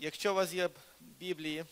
Якщо у вас є Біблії,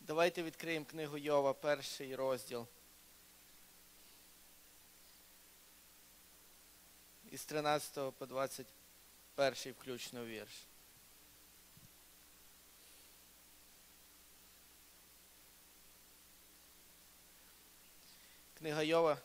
давайте відкриємо книгу Йова, перший розділ. Із 13 по 21 включно вірш. Книга Йова,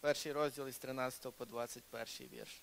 перший розділ із 13 по 21 вірш.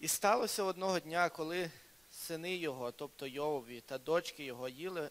І сталося одного дня, коли сини його, тобто Йовові, та дочки його їли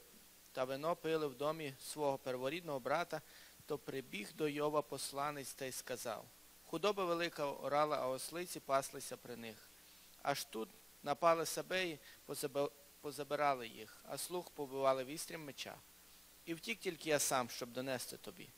та вино пили в домі свого перворідного брата, то прибіг до Йова посланець та й сказав, худоба велика орала, а ослиці паслися при них. Аж тут напали себе і позабирали їх, а слух побивали вістрям меча. І втік тільки я сам, щоб донести тобі.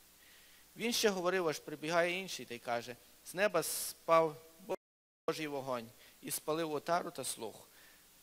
Він ще говорив, аж прибігає інший та й каже, з неба спав Божий вогонь і спалив отару та слух,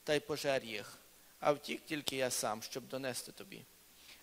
та й пожер їх. А втік тільки я сам, щоб донести тобі.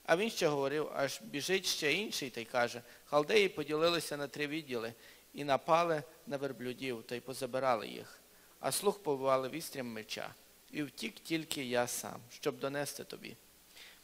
А він ще говорив, аж біжить ще інший та й каже, халдеї поділилися на три відділи і напали на верблюдів та й позабирали їх. А слух побивали вістрям меча. І втік тільки я сам, щоб донести тобі.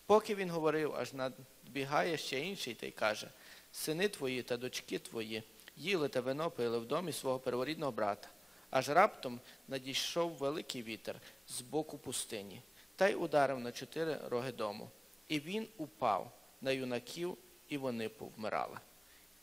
Поки він говорив, аж надбігає ще інший та й каже, сини твої та дочки твої їли та вино в домі свого перворідного брата. Аж раптом надійшов великий вітер з боку пустині, та й ударив на чотири роги дому. І він упав на юнаків, і вони повмирали.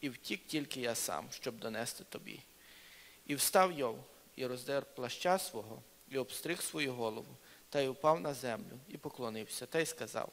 І втік тільки я сам, щоб донести тобі. І встав Йов, і роздер плаща свого, і обстриг свою голову, та й упав на землю, і поклонився, та й сказав,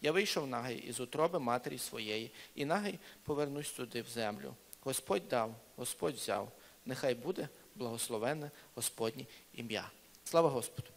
я вийшов нагий із утроби матері своєї, і нагий повернусь туди в землю. Господь дав, Господь взяв, нехай буде благословенне Господнє ім'я. Слава Господу!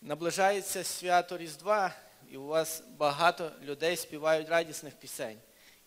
Наближається свято Різдва, і у вас багато людей співають радісних пісень.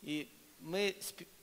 І ми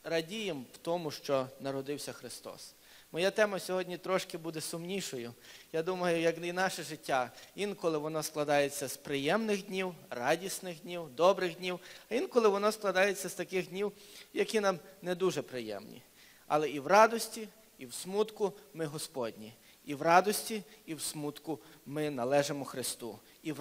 радіємо в тому, що народився Христос. Моя тема сьогодні трошки буде сумнішою. Я думаю, як і наше життя. Інколи воно складається з приємних днів, радісних днів, добрих днів, а інколи воно складається з таких днів, які нам не дуже приємні. Але і в радості, і в смутку ми Господні. І в радості, і в смутку ми належимо Христу. І в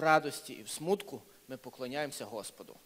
радості, і в смутку ми поклоняємося Господу.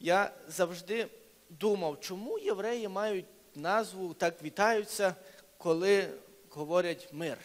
Я завжди думав, чому євреї мають назву, так вітаються, коли говорять мир.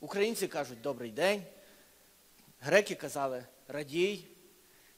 Українці кажуть добрий день, греки казали радій.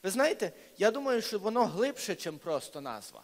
Ви знаєте, я думаю, що воно глибше, ніж просто назва.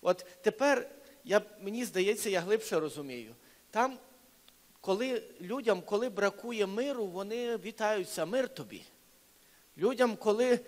От тепер я, мені здається, я глибше розумію. Там, коли людям, коли бракує миру, вони вітаються, мир тобі. Людям, коли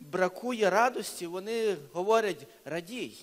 бракує радості, вони говорять радій.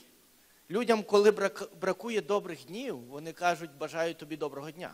Людям, коли брак- бракує добрих днів, вони кажуть, бажаю тобі доброго дня.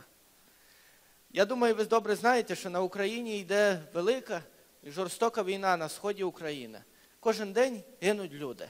Я думаю, ви добре знаєте, що на Україні йде велика і жорстока війна на сході України. Кожен день гинуть люди.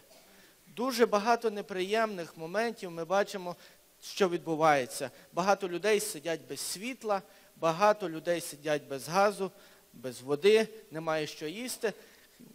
Дуже багато неприємних моментів ми бачимо, що відбувається. Багато людей сидять без світла, багато людей сидять без газу, без води, немає що їсти.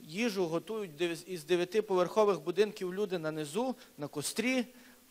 Їжу готують із дев'ятиповерхових будинків люди на низу, на кострі,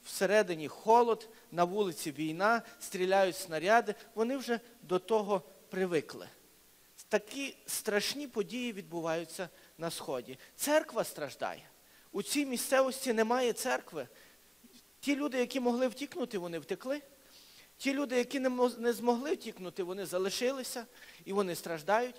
всередині холод, на вулиці війна, стріляють снаряди. Вони вже до того привикли. Такі страшні події відбуваються на Сході. Церква страждає. У цій місцевості немає церкви. Ті люди, які могли втікнути, вони втекли. Ті люди, які не, змогли втікнути, вони залишилися і вони страждають.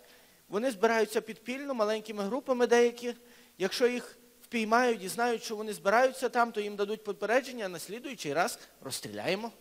Вони збираються підпільно, маленькими групами деякі. Якщо їх впіймають і знають, що вони збираються там, то їм дадуть попередження, а на слідуючий раз розстріляємо.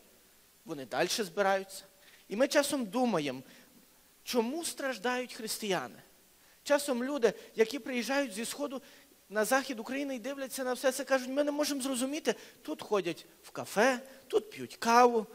Вони далі збираються. І ми часом думаємо, чому страждають християни? Часом люди, які приїжджають зі Сходу на захід України і дивляться на все це, кажуть, ми не можемо зрозуміти. Тут ходять в кафе, тут п'ють каву,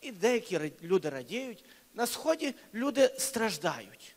і деякі люди радіють. На Сході люди страждають.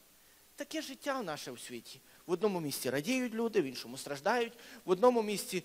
Таке життя наше у світі. В одному місці радіють люди, в іншому страждають, в одному місці,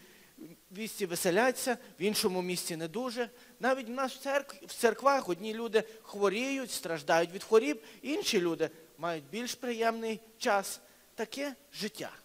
місці веселяться, в іншому місці не дуже. Навіть в нас в, церк... в церквах одні люди хворіють, страждають від хворіб, інші люди мають більш приємний час. Таке життя.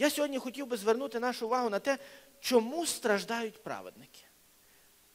Я сьогодні хотів би звернути нашу увагу на те, чому страждають праведники.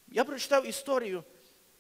Я прочитав історію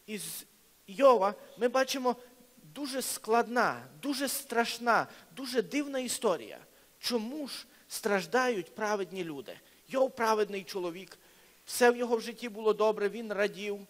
із Йова. Ми бачимо дуже складна, дуже страшна, дуже дивна історія. Чому ж страждають праведні люди? Йов праведний чоловік, все в його в житті було добре, він радів.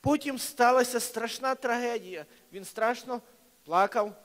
Потім сталася страшна трагедія. Він страшно плакав,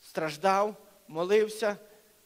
страждав, молився,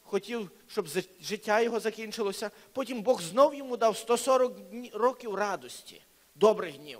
хотів, щоб життя його закінчилося. Потім Бог знов йому дав 140 років радості, добрих днів.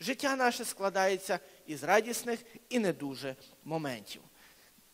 Життя наше складається із радісних і не дуже моментів.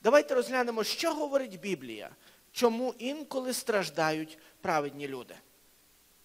Давайте розглянемо, що говорить Біблія, чому інколи страждають праведні люди.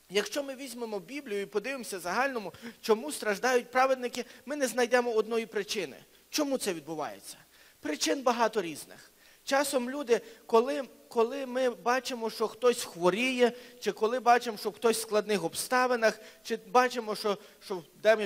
Якщо ми візьмемо Біблію і подивимося загальному, чому страждають праведники, ми не знайдемо одної причини. Чому це відбувається? Причин багато різних. Часом люди, коли, коли ми бачимо, що хтось хворіє, чи коли бачимо, що хтось в складних обставинах, чи бачимо, що, що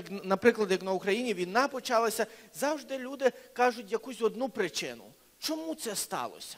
наприклад, як на Україні війна почалася, завжди люди кажуть якусь одну причину. Чому це сталося?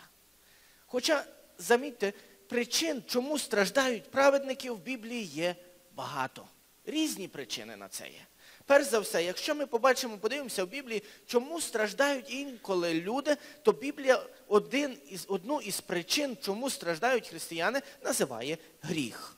Хоча, замітьте, причин, чому страждають праведники в Біблії є багато. Різні причини на це є. Перш за все, якщо ми побачимо, подивимося в Біблії, чому страждають інколи люди, то Біблія один із, одну із причин, чому страждають християни, називає гріх.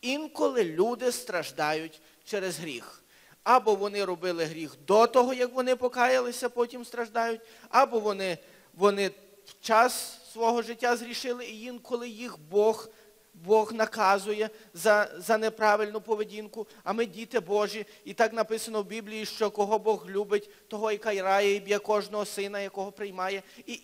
Інколи люди страждають через гріх. Або вони робили гріх до того, як вони покаялися, потім страждають, або вони, вони в час свого життя зрішили, і інколи їх Бог, Бог наказує за, за неправильну поведінку, а ми діти Божі. І так написано в Біблії, що кого Бог любить, того і кайрає, і б'є кожного сина, якого приймає. І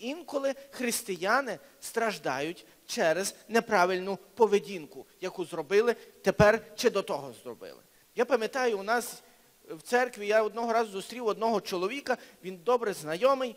інколи християни страждають через неправильну поведінку, яку зробили тепер чи до того зробили. Я пам'ятаю, у нас в церкві я одного разу зустрів одного чоловіка, він добре знайомий,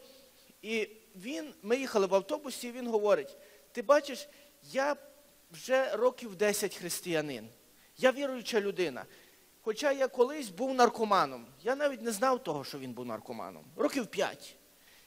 і він, ми їхали в автобусі, і він говорить: ти бачиш, я вже років 10 християнин. Я віруюча людина. Хоча я колись був наркоманом. Я навіть не знав того, що він був наркоманом. Років 5.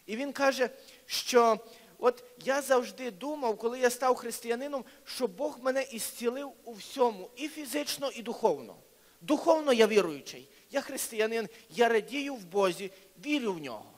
І він каже, що от я завжди думав, коли я став християнином, що Бог мене ісцілив у всьому, і фізично, і духовно. Духовно я віруючий. Я християнин, я радію в Бозі, вірю в нього.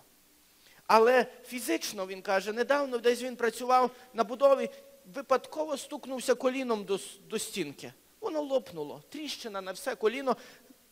Але фізично, він каже, недавно десь він працював на будові, випадково стукнувся коліном до, до стінки. Воно лопнуло, тріщина на все коліно,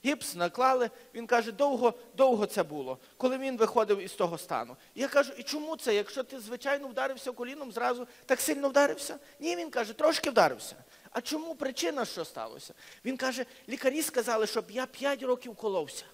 гіпс наклали. Він каже, довго, довго це було, коли він виходив із того стану. Я кажу, і чому це? Якщо ти звичайно вдарився коліном, зразу так сильно вдарився? Ні, він каже, трошки вдарився. А чому причина, що сталося? Він каже, лікарі сказали, щоб я 5 років коловся.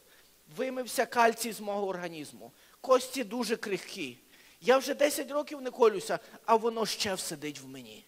Вимився кальцій з мого організму. Кості дуже крихкі. Я вже 10 років не колюся, а воно ще всидить в мені.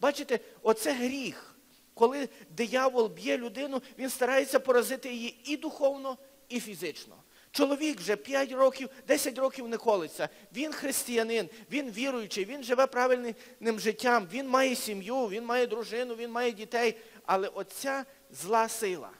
Бачите, оце гріх. Коли диявол б'є людину, він старається поразити її і духовно, і фізично. Чоловік вже 5 років, 10 років не колиться. Він християнин, він віруючий, він живе правильним життям, він має сім'ю, він має дружину, він має дітей. Але оця зла сила,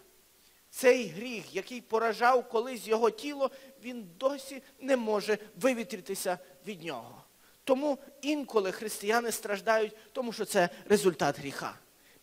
цей гріх, який поражав колись його тіло, він досі не може вивітритися від нього. Тому інколи християни страждають, тому що це результат гріха.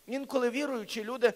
Інколи віруючі люди,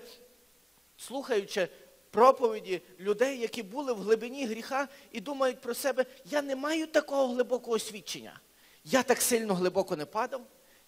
слухаючи проповіді людей, які були в глибині гріха і думають про себе, я не маю такого глибокого свідчення. Я так сильно глибоко не падав,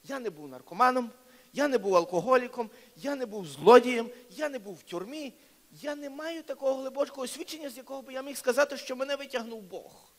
я не був наркоманом, я не був алкоголіком, я не був злодієм, я не був в тюрмі. Я не маю такого глибокого свідчення, з якого би я міг сказати, що мене витягнув Бог.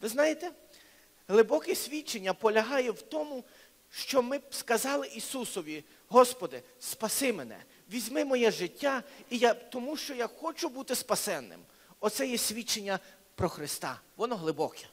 Ви знаєте, глибоке свідчення полягає в тому, що ми б сказали Ісусові, Господи, спаси мене, візьми моє життя, і я, тому що я хочу бути спасенним. Оце є свідчення про Христа. Воно глибоке.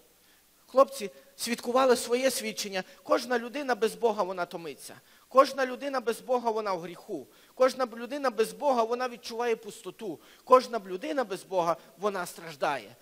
Хлопці свідкували своє свідчення. Кожна людина без Бога вона томиться. Кожна людина без Бога вона в гріху. Кожна людина без Бога вона відчуває пустоту. Кожна людина без Бога вона страждає.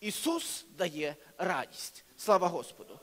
Ісус дає радість. Слава Господу.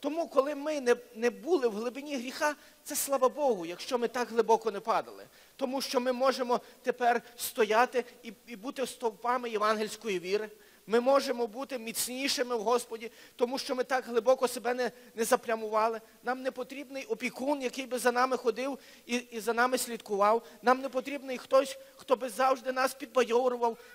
Тому, коли ми не, не були в глибині гріха, це слава Богу, якщо ми так глибоко не падали. Тому що ми можемо тепер стояти і, і бути стовпами євангельської віри. Ми можемо бути міцнішими в Господі, тому що ми так глибоко себе не, не заплямували. Нам не потрібний опікун, який би за нами ходив і, і за нами слідкував. Нам не потрібний хтось, хто би завжди нас підбадьорував.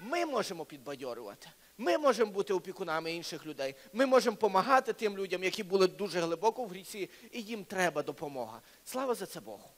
Ми можемо підбадьорювати. Ми можемо бути опікунами інших людей. Ми можемо допомагати тим людям, які були дуже глибоко в гріці, і їм треба допомога. Слава за це Богу.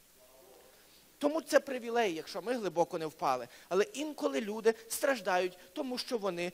Тому це привілей, якщо ми глибоко не впали. Але інколи люди страждають, тому що вони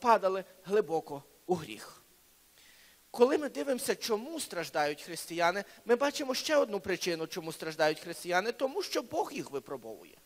падали глибоко у гріх. Коли ми дивимося, чому страждають християни, ми бачимо ще одну причину, чому страждають християни, тому що Бог їх випробовує.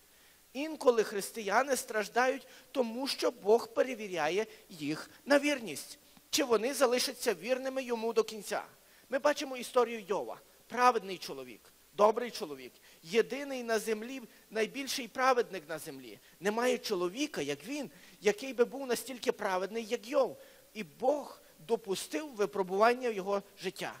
Інколи християни страждають, тому що Бог перевіряє їх на вірність. Чи вони залишаться вірними йому до кінця? Ми бачимо історію Йова, праведний чоловік, добрий чоловік, єдиний на землі, найбільший праведник на землі. Немає чоловіка, як він, який би був настільки праведний, як Йов. І Бог допустив випробування його життя.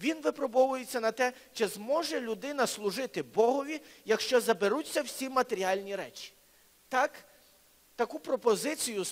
Він випробовується на те, чи зможе людина служити Богові, якщо заберуться всі матеріальні речі. Так, таку пропозицію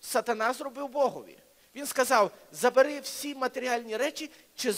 сатана зробив Богові. Він сказав, забери всі матеріальні речі, чи,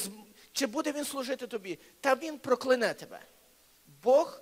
чи буде він служити тобі? Та він прокляне тебе. Бог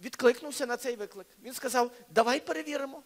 відкликнувся на цей виклик. Він сказав, давай перевіримо.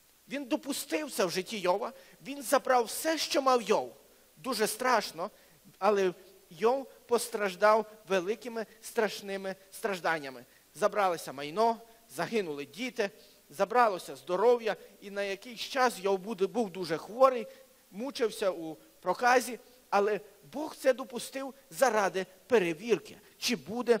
Він допустив це в житті Йова. Він забрав все, що мав Йов. Дуже страшно, але Йов постраждав великими страшними стражданнями. Забралося майно, загинули діти, забралося здоров'я, і на якийсь час Йов був дуже хворий, мучився у проказі, але Бог це допустив заради перевірки, чи буде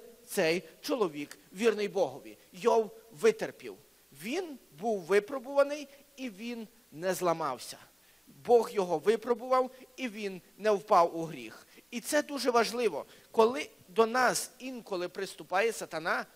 цей чоловік вірний Богові. Йов витерпів. Він був випробуваний і він не зламався. Бог його випробував і він не впав у гріх. І це дуже важливо. Коли до нас інколи приступає сатана,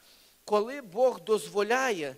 коли Бог дозволяє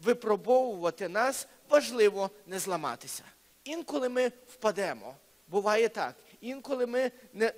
випробовувати нас, важливо не зламатися. Інколи ми впадемо. Буває так. Інколи ми не,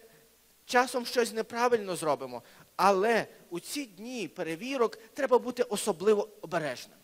часом щось неправильно зробимо. Але у ці дні перевірок треба бути особливо обережним.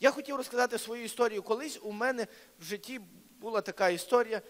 Я хотів розказати свою історію. Колись у мене в житті була така історія.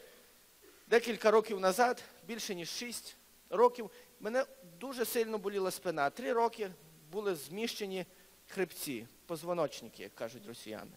Декілька років назад, більше ніж 6 років, мене дуже сильно боліла спина. Три роки були зміщені хребці, позвоночники, як кажуть росіяни.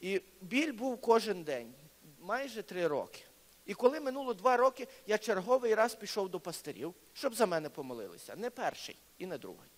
І біль був кожен день, майже три роки. І коли минуло два роки, я черговий раз пішов до пастирів, щоб за мене помолилися. Не перший і не другий.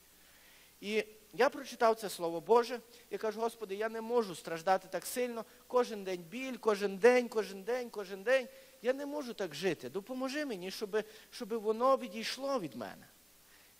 І я прочитав це Слово Боже і кажу, Господи, я не можу страждати так сильно. Кожен день біль, кожен день, кожен день, кожен день. Я не можу так жити. Допоможи мені, щоб, щоб воно відійшло від мене.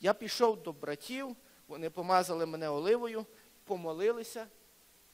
Я пішов до братів, вони помазали мене оливою, помолилися.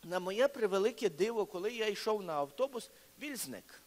На моє превелике диво, коли я йшов на автобус, біль зник.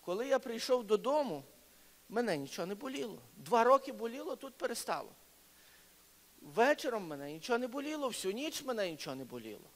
Коли я прийшов додому, мене нічого не боліло. Два роки боліло, тут перестало. Вечором мене нічого не боліло, всю ніч мене нічого не боліло.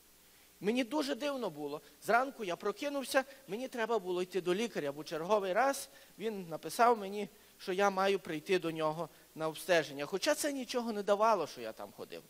Мені дуже дивно було. Зранку я прокинувся, мені треба було йти до лікаря, бо черговий раз він написав мені, що я маю прийти до нього на обстеження. Хоча це нічого не давало, що я там ходив.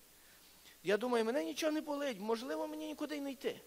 Я думаю, мене нічого не болить, можливо, мені нікуди й не йти.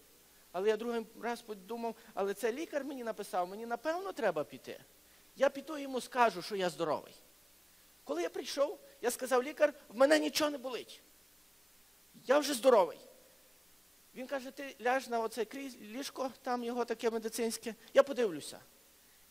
Але я другий раз подумав, але це лікар мені написав, мені напевно треба піти. Я піду йому скажу, що я здоровий. Коли я прийшов, я сказав, лікар, в мене нічого не болить. Я вже здоровий. Він каже, ти ляж на оце ліжко, там його таке медицинське, я подивлюся.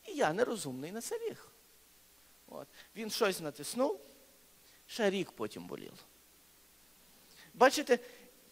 І я нерозумний на це ліг. От. Він щось натиснув, ще рік потім боліло. Бачите,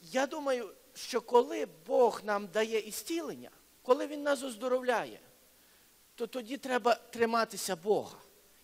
я думаю, що коли Бог нам дає ісцілення, коли Він нас оздоровляє, то тоді треба триматися Бога.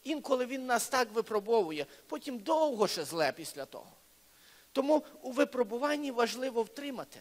Інколи Він нас так випробовує, потім довго ще зле після того. Тому у випробуванні важливо втримати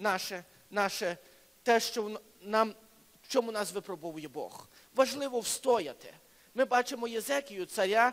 наше, наше те, що нам, в чому нас випробовує Бог. Важливо встояти. Ми бачимо Єзекію, царя,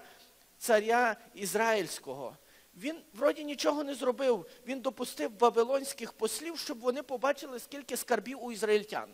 царя Ізраїльського. Він вроді нічого не зробив. Він допустив вавилонських послів, щоб вони побачили, скільки скарбів у ізраїльтян.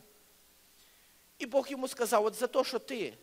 І Бог йому сказав, от за те, що ти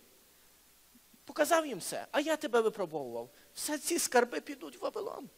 показав їм все, а я тебе випробовував. Все ці скарби підуть в Вавилон.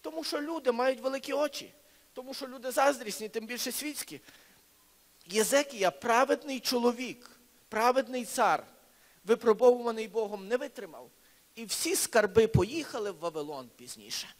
Тому що люди мають великі очі, тому що люди заздрісні, тим більше світські. Єзекія праведний чоловік, праведний цар, випробовуваний Богом, не витримав. І всі скарби поїхали в Вавилон пізніше.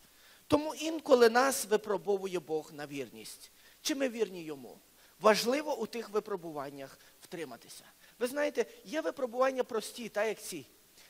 Тому інколи нас випробовує Бог на вірність. Чи ми вірні йому? Важливо у тих випробуваннях втриматися. Ви знаєте, є випробування прості, так як ці,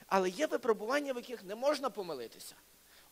але є випробування, в яких не можна помилитися.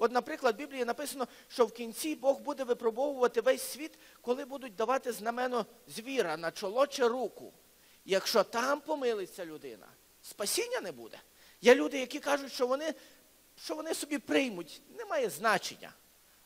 От, наприклад, в Біблії написано, що в кінці Бог буде випробовувати весь світ, коли будуть давати знамено звіра на чоло чи руку. Якщо там помилиться людина, спасіння не буде. Є люди, які кажуть, що вони, що вони собі приймуть, немає значення.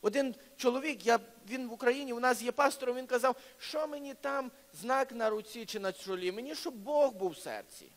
Один чоловік, я, він в Україні, у нас є пастором, він казав, що мені там знак на руці чи на чолі, мені щоб Бог був в серці.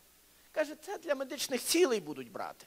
Каже, це для медичних цілей будуть брати.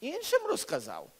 Іншим розказав.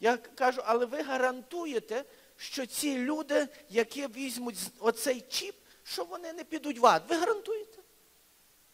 Я кажу, але ви гарантуєте, що ці люди, які візьмуть оцей чіп, що вони не підуть в ад. Ви гарантуєте?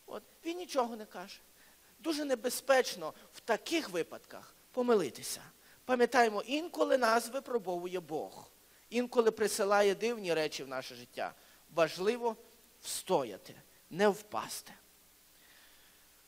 От. Він нічого не каже. Дуже небезпечно в таких випадках помилитися. Пам'ятаємо, інколи нас випробовує Бог. Інколи присилає дивні речі в наше життя. Важливо встояти, не впасти.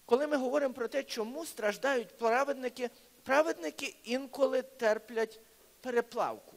Коли ми говоримо про те, чому страждають праведники, праведники інколи терплять переплавку.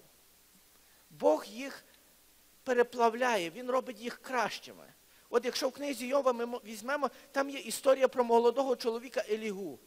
Бог їх переплавляє, Він робить їх кращими. От якщо в книзі Йова ми візьмемо, там є історія про молодого чоловіка Елігу.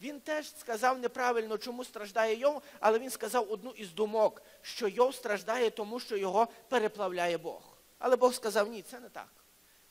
Він теж сказав неправильно, чому страждає Йов, але він сказав одну із думок, що Йов страждає тому, що його переплавляє Бог. Але Бог сказав, ні, це не так.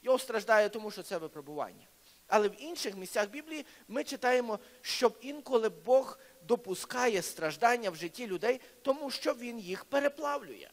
Йов страждає тому, що це випробування. Але в інших місцях Біблії ми читаємо, що інколи Бог допускає страждання в житті людей, тому що Він їх переплавлює.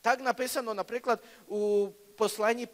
Так написано, наприклад, у посланні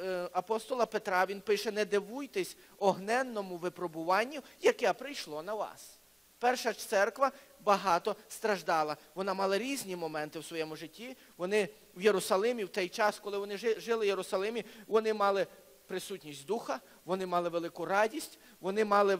е, апостола Петра, він пише, не дивуйтесь огненному випробуванню, яке прийшло на вас. Перша церква багато страждала. Вона мала різні моменти в своєму житті. Вони в Єрусалимі, в той час, коли вони жили в Єрусалимі, вони мали присутність духа, вони мали велику радість, вони мали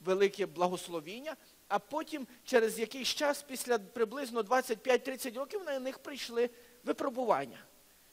велике благословіння, а потім через якийсь час, після приблизно 25-30 років, на них прийшли випробування.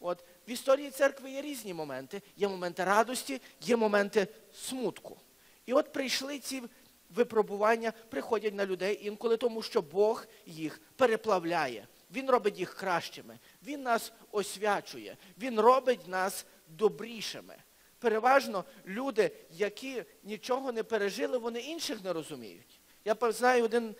От в історії церкви є різні моменти. Є моменти радості, є моменти смутку. І от прийшли ці випробування, приходять на людей інколи, тому що Бог їх переплавляє. Він робить їх кращими. Він нас освячує. Він робить нас добрішими. Переважно люди, які нічого не пережили, вони інших не розуміють. Я знаю, один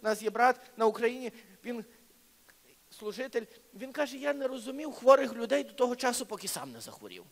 у нас є брат на Україні, він служитель, він каже, я не розумів хворих людей до того часу, поки сам не захворів.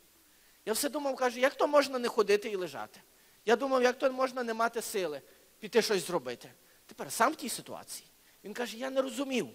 Я все думав, каже, як то можна не ходити і лежати? Я думав, як то можна не мати сили піти щось зробити. Тепер сам в тій ситуації. Він каже, я не розумів.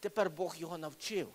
Тепер Бог його навчив.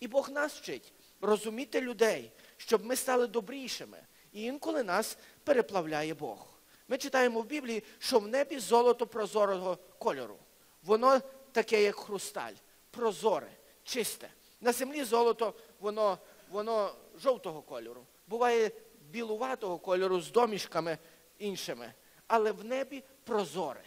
І Бог нас вчить розуміти людей, щоб ми стали добрішими. І інколи нас переплавляє Бог. Ми читаємо в Біблії, що в небі золото прозорого кольору. Воно таке, як хрусталь, прозоре, чисте. На землі золото, воно, воно жовтого кольору. Буває білуватого кольору з домішками іншими. Але в небі прозоре.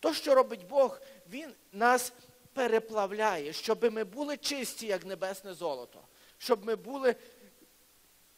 То, що робить Бог, Він нас переплавляє, щоб ми були чисті, як небесне золото, щоб ми були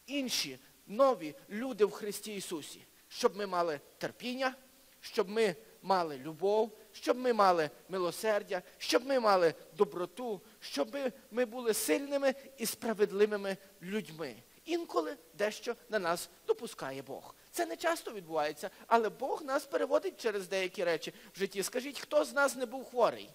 інші, нові люди в Христі Ісусі, щоб ми мали терпіння, щоб ми мали любов, щоб ми мали милосердя, щоб ми мали доброту, щоб ми, були сильними і справедливими людьми. Інколи дещо на нас допускає Бог. Це не часто відбувається, але Бог нас переводить через деякі речі в житті. Скажіть, хто з нас не був хворий?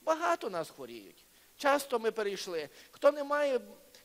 Багато нас хворіють. Часто ми перейшли. Хто не має,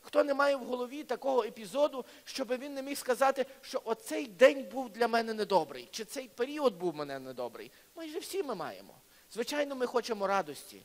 хто не має в голові такого епізоду, щоб він не міг сказати, що оцей день був для мене недобрий, чи цей період був мене недобрий. Майже всі ми маємо. Звичайно, ми хочемо радості.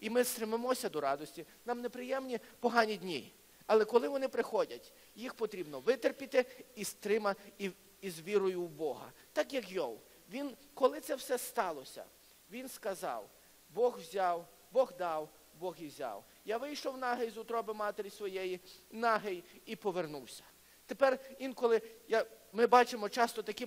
І ми стремимося до радості. Нам неприємні погані дні. Але коли вони приходять, їх потрібно витерпіти і стрима, і, і з вірою в Бога. Так як Йов. Він, коли це все сталося, він сказав, Бог взяв, Бог дав, Бог і взяв. Я вийшов нагий з утроби матері своєї, нагий і повернувся. Тепер інколи я, ми бачимо часто такі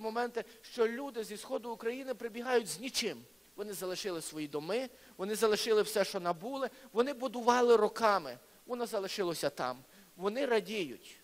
моменти, що люди зі сходу України прибігають з нічим. Вони залишили свої доми, вони залишили все, що набули, вони будували роками. Воно залишилося там. Вони радіють.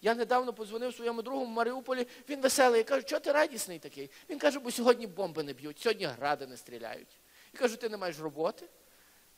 Я недавно подзвонив своєму другу в Маріуполі, він веселий. Я кажу, чого ти радісний такий? Він каже, бо сьогодні бомби не б'ють, сьогодні гради не стріляють. Я кажу, ти не маєш роботи?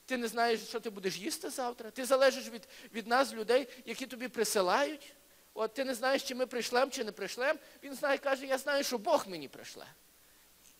Ти не знаєш, що ти будеш їсти завтра? Ти залежиш від, від нас, людей, які тобі присилають. от ти не знаєш, чи ми прийшлем, чи не прийшлем. Він знає, каже, я знаю, що Бог мені прийшле.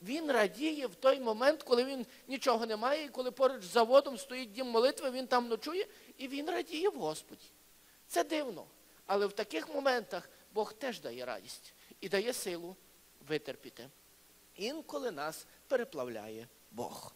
Він радіє в той момент, коли він нічого не має, і коли поруч з заводом стоїть дім молитви, він там ночує, і він радіє в Господі. Це дивно. Але в таких моментах Бог теж дає радість і дає силу витерпіти. Інколи нас переплавляє Бог.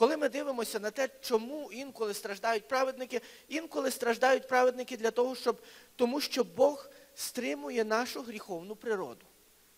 Коли ми дивимося на те, чому інколи страждають праведники, інколи страждають праведники для того, щоб, тому що Бог стримує нашу гріховну природу.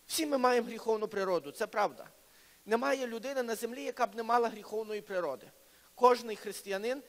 Всі ми маємо гріховну природу, це правда. Немає людини на землі, яка б не мала гріховної природи. Кожний християнин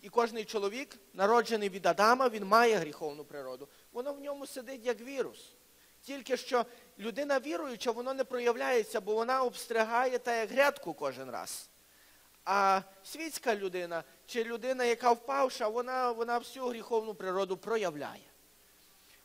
і кожний чоловік, народжений від Адама, він має гріховну природу. Воно в ньому сидить як вірус. Тільки що людина віруюча, воно не проявляється, бо вона обстригає та як грядку кожен раз. А світська людина чи людина, яка впавша, вона, вона всю гріховну природу проявляє.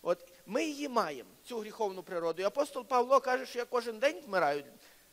От ми її маємо, цю гріховну природу. І апостол Павло каже, що я кожен день вмираю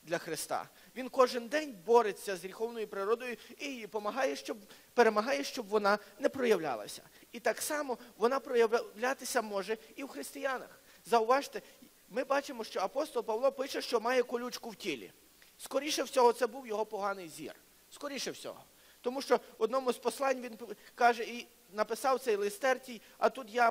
для Христа. Він кожен день бореться з гріховною природою і їй допомагає, щоб, перемагає, щоб вона не проявлялася. І так само вона проявлятися може і в християнах. Зауважте, ми бачимо, що апостол Павло пише, що має колючку в тілі. Скоріше всього, це був його поганий зір. Скоріше всього. Тому що в одному з послань він каже, і написав цей лист Тертій, а тут я,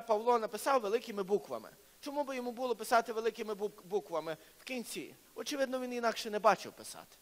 Павло, написав великими буквами. Чому би йому було писати великими буквами в кінці? Очевидно, він інакше не бачив писати.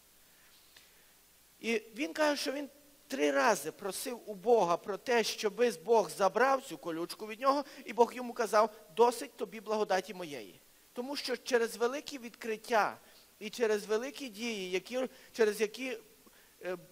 І він каже, що він три рази просив у Бога про те, щоби Бог забрав цю колючку від нього, і Бог йому казав, досить тобі благодаті моєї. Тому що через великі відкриття і через великі дії, які, через які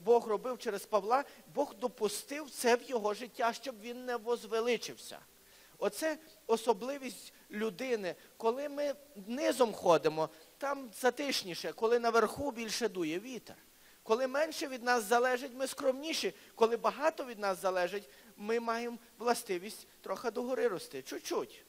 Бог робив через Павла, Бог допустив це в його життя, щоб він не возвеличився. Оце особливість людини. Коли ми низом ходимо, там затишніше, коли наверху більше дує вітер. Коли менше від нас залежить, ми скромніші. Коли багато від нас залежить, ми маємо властивість трохи догори рости. Чуть-чуть.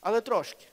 Але трошки.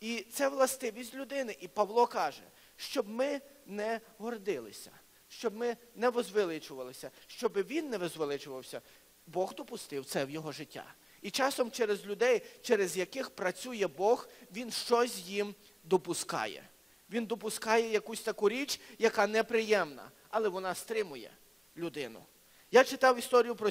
І це властивість людини. І Павло каже, щоб ми не гордилися, щоб ми не возвеличувалися, щоб він не возвеличувався, Бог допустив це в його життя. І часом через людей, через яких працює Бог, він щось їм допускає. Він допускає якусь таку річ, яка неприємна, але вона стримує людину. Я читав історію про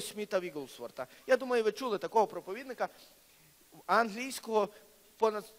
Сміта Віглсворта. Я думаю, ви чули такого проповідника англійського, понад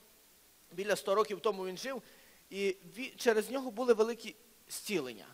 біля 100 років тому він жив, і через нього були великі зцілення.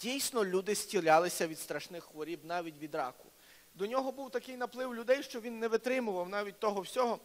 Дійсно, люди зцілялися від страшних хворіб, навіть від раку. До нього був такий наплив людей, що він не витримував навіть того всього,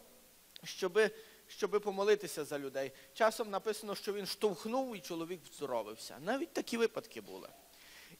щоби щоби помолитися за людей. Часом написано, що він штовхнув і чоловік вздоровився. Навіть такі випадки були.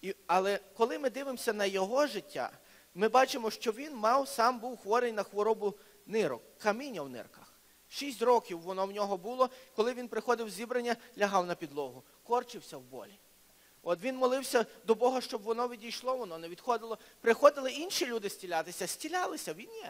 І, Але коли ми дивимося на його життя, ми бачимо, що він мав, сам був хворий на хворобу нирок, каміння в нирках. Шість років воно в нього було, коли він приходив з зібрання, лягав на підлогу, корчився в болі. От він молився до Бога, щоб воно відійшло, воно не відходило. Приходили інші люди стілятися, стілялися, він ні.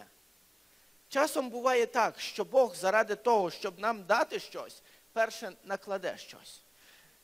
Часом буває так, що Бог заради того, щоб нам дати щось, перше накладе щось.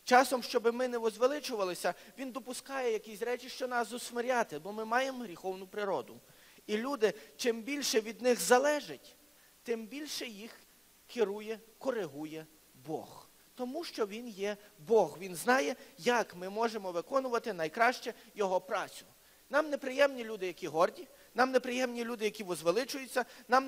Часом, щоб ми не возвеличувалися, Він допускає якісь речі, що нас усмиряти, бо ми маємо гріховну природу. І люди, чим більше від них залежить, тим більше їх керує, коригує Бог. Тому що Він є Бог. Він знає, як ми можемо виконувати найкраще Його працю. Нам неприємні люди, які горді, нам неприємні люди, які возвеличуються, нам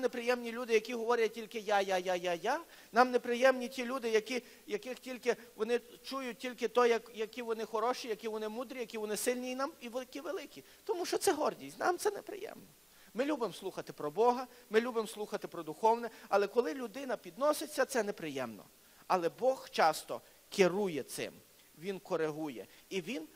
неприємні люди, які говорять тільки я, я, я, я, я. Нам неприємні ті люди, які, яких тільки вони чують тільки то, як, які вони хороші, які вони мудрі, які вони сильні, і нам і які великі. Тому що це гордість. Нам це неприємно. Ми любимо слухати про Бога, ми любимо слухати про духовне, але коли людина підноситься, це неприємно. Але Бог часто керує цим. Він коригує. І він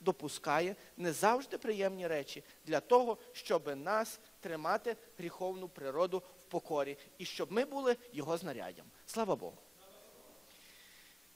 допускає не завжди приємні речі для того, щоб нас тримати гріховну природу в покорі і щоб ми були його знаряддям. Слава Богу.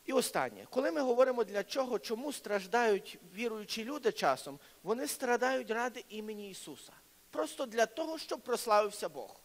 І останнє, коли ми говоримо для чого, чому страждають віруючі люди часом, вони страдають ради імені Ісуса. Просто для того, щоб прославився Бог.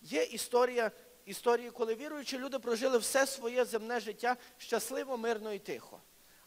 Є історія, історії, коли віруючі люди прожили все своє земне життя щасливо, мирно і тихо.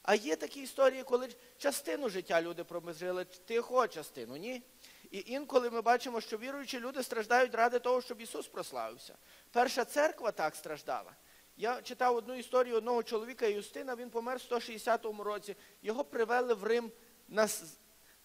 А є такі історії, коли частину життя люди прожили тихо, а частину ні. І інколи ми бачимо, що віруючі люди страждають ради того, щоб Ісус прославився. Перша церква так страждала. Я читав одну історію одного чоловіка Юстина, він помер в 160 році. Його привели в Рим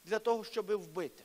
для того, щоб вбити.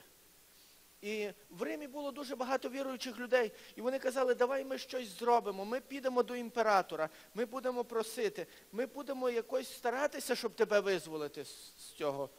І в Римі було дуже багато віруючих людей. І вони казали, давай ми щось зробимо. Ми підемо до імператора, ми будемо просити, ми будемо якось старатися, щоб тебе визволити з цього,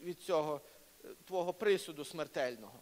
від цього е, твого присуду смертельного.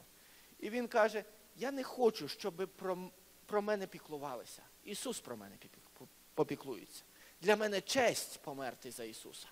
І він каже: я не хочу, щоб про, про мене піклувалися. Ісус про мене попіклується. Для мене честь померти за Ісуса.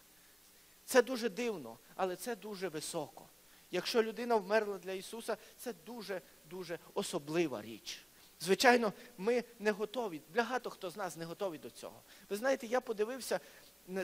Це дуже дивно, але це дуже високо. Якщо людина вмерла для Ісуса, це дуже-дуже особлива річ. Звичайно, ми не готові. Багато хто з нас не готові до цього. Ви знаєте, я подивився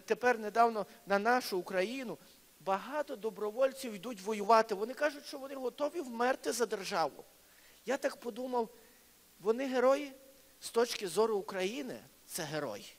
тепер недавно на нашу Україну. Багато добровольців йдуть воювати. Вони кажуть, що вони готові вмерти за державу. Я так подумав, вони герої з точки зору України це герої.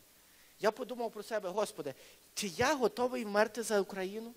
Я подумав про себе, Господи, чи я готовий вмерти за Україну?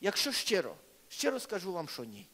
Якщо щиро, щиро скажу вам, що ні.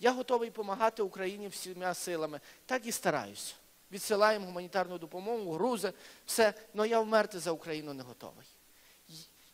Я готовий допомагати Україні всіма силами, так і стараюся. Відсилаємо гуманітарну допомогу, грузи, все, але я вмерти за Україну не готовий.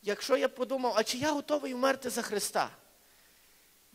Якщо я подумав, а чи я готовий вмерти за Христа?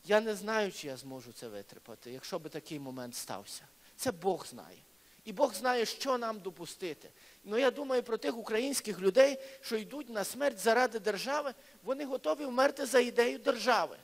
Я не знаю, чи я зможу це витримати, якщо би такий момент стався. Це Бог знає. І Бог знає, що нам допустити. Ну я думаю про тих українських людей, що йдуть на смерть заради держави, вони готові вмерти за ідею держави.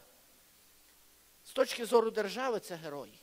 З точки зору держави це герої.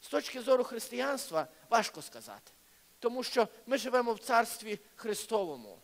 З точки зору християнства важко сказати. Тому що ми живемо в царстві Христовому.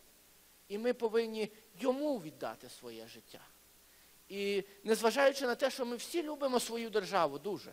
І ми повинні йому віддати своє життя. І незважаючи на те, що ми всі любимо свою державу дуже,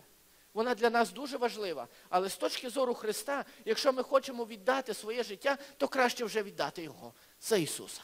вона для нас дуже важлива. Але з точки зору Христа, якщо ми хочемо віддати своє життя, то краще вже віддати його за Ісуса.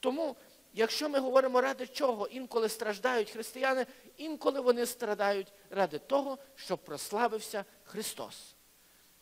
Тому, якщо ми говоримо ради чого, інколи страждають християни, інколи вони страдають ради того, щоб прославився Христос.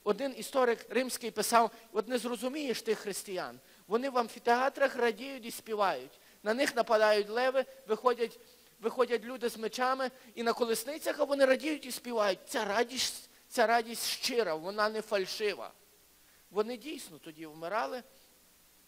Один історик римський писав, от не зрозумієш тих християн. Вони в амфітеатрах радіють і співають. На них нападають леви, виходять, виходять люди з мечами, і на колесницях а вони радіють і співають. Ця радість, ця радість щира, вона не фальшива. Вони дійсно тоді вмирали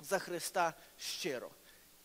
за Христа щиро.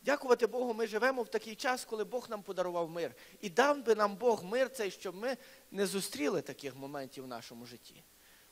Дякувати Богу, ми живемо в такий час, коли Бог нам подарував мир. І дав би нам Бог мир цей, щоб ми не зустріли таких моментів в нашому житті.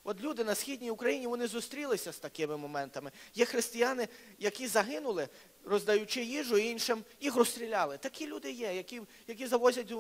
От люди на східній Україні вони зустрілися з такими моментами. Є християни, які загинули, роздаючи їжу іншим, їх розстріляли. Такі люди є, які, які завозять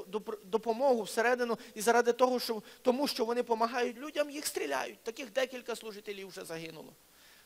допомогу всередину, і заради того, що, тому що вони допомагають людям, їх стріляють. Таких декілька служителів вже загинуло.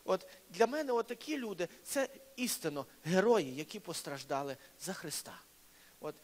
От для мене от такі люди це істинно герої, які постраждали за Христа. От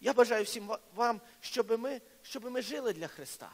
я бажаю всім вам, щоб ми, щоб ми жили для Христа.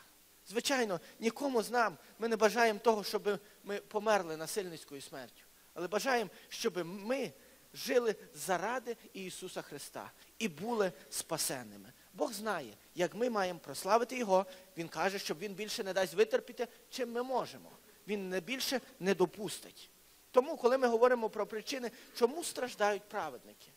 Звичайно, нікому з нам ми не бажаємо того, щоб ми померли насильницькою смертю. Але бажаємо, щоб ми жили заради Ісуса Христа і були спасенними. Бог знає, як ми маємо прославити Його. Він каже, щоб Він більше не дасть витерпіти, чим ми можемо. Він не більше не допустить. Тому, коли ми говоримо про причини, чому страждають праведники?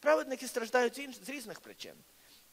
Праведники страждають з різних причин.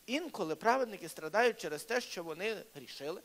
Інколи праведники страдають через те, що вони грішили,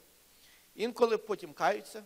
інколи потім каються,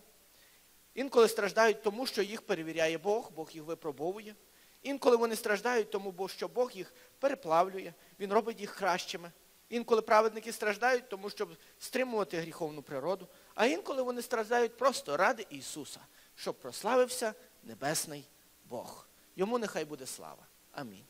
інколи страждають тому, що їх перевіряє Бог, Бог їх випробовує. Інколи вони страждають тому, що Бог їх переплавлює, Він робить їх кращими. Інколи праведники страждають, тому щоб стримувати гріховну природу, а інколи вони страждають просто ради Ісуса, щоб прославився Небесний Бог. Йому нехай буде слава. Амінь.